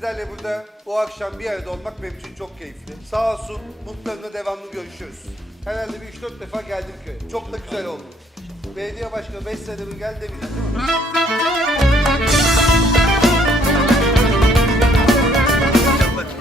Sizlerle burada bu akşam bir arada olmak benim için çok keyifli. Sağ olsun muhtarımla devamlı görüşüyoruz. Herhalde bir 3-4 defa geldim köye. Çok da güzel oldu. Belediye başkanı 5 senede bir geldi demeyeceğim?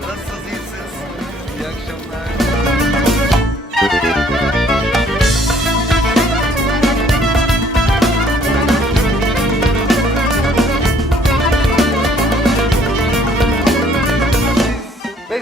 Nasılsınız? İyi akşamlar.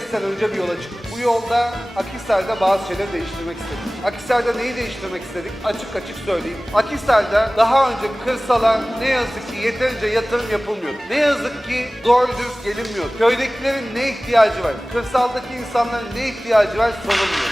Sene önce bir yola çıktık. Bu yolda Akhisar'da bazı şeyleri değiştirmek istedik. Akhisar'da neyi değiştirmek istedik? Açık açık söyleyeyim. Akhisar'da daha önce kırsala ne yazık ki yeterince yatırım yapılmıyordu. Ne yazık ki doğru dürüst gelinmiyordu. Köydekilerin ne ihtiyacı var? Kırsaldaki insanların ne ihtiyacı var sorulmuyor.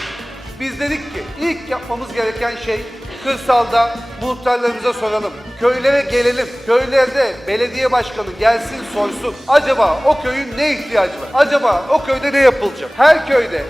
Biz dedik ki ilk yapmamız gereken şey kırsalda muhtarlarımıza soralım. Köylere gelelim. Köylerde belediye başkanı gelsin sorsun. Acaba o köyün ne ihtiyacı var? Acaba o köyde ne yapılacak? Her köyde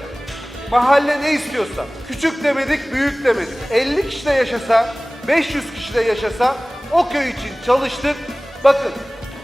mahalle ne istiyorsa, küçük demedik, büyük demedik. 50 kişi de yaşasa, 500 kişi de yaşasa o köy için çalıştık. Bakın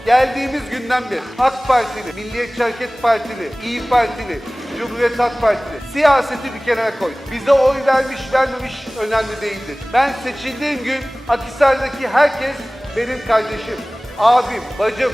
Geldiğimiz günden beri AK Partili, Milliyetçi Hareket Partili, İyi Partili, Cumhuriyet Halk Partili siyaseti bir kenara koy. Bize oy vermiş vermemiş önemli değildir. Ben seçildiğim gün Akhisar'daki herkes benim kardeşim, abim, bacım.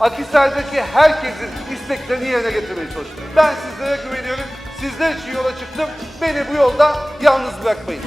Akhisar'daki herkesin isteklerini yerine getirmeye çalıştım. Ben sizlere güveniyorum. Sizler için yola çıktım. Beni bu yolda yalnız bırakmayın.